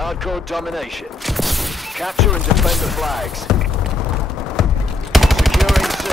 Hardcore domination. Capture and defend the flags. Securing C.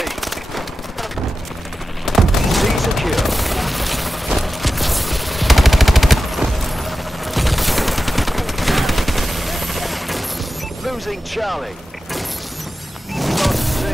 C secure. Losing Charlie. Lost C.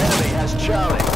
Enemy has Charlie.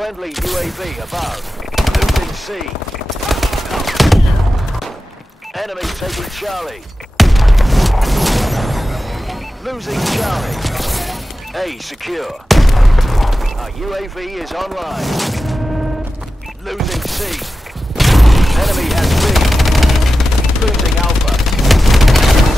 Friendly UAV above. Losing C. Enemy taking Charlie. Losing Charlie. A secure. Our UAV is online. Losing C. Enemy has B. Losing Alpha.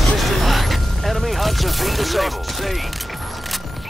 System hack. Enemy hunter B disabled. C.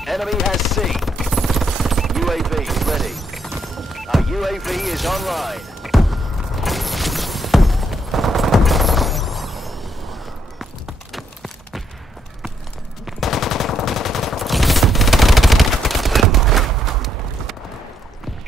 Enemy has C. UAV ready. UAV is online.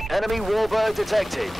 Enemy warbird detected.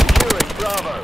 Securing Bravo.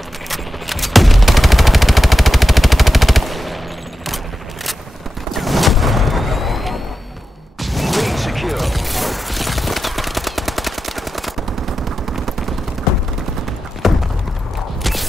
B secure.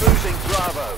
Losing Bravo.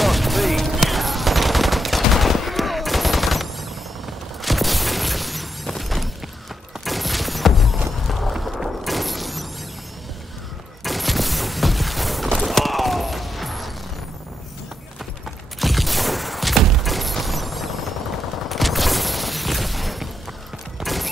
Lost B.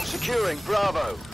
Securing Bravo.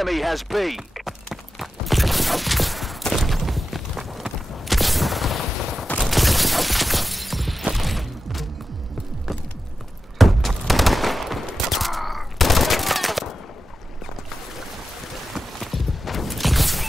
Enemy has B.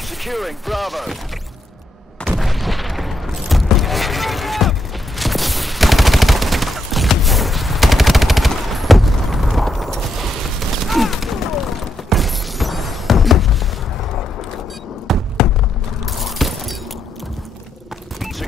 Securing Bravo.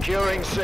Securing C.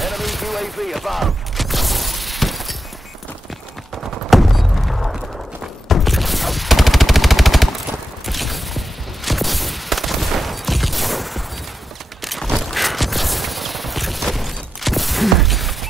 Enemy UAV above.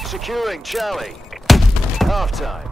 Securing Charlie. Half time.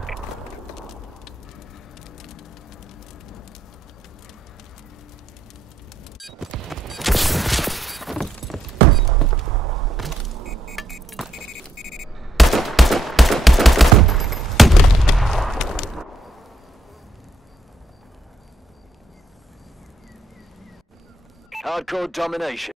Hardcore domination.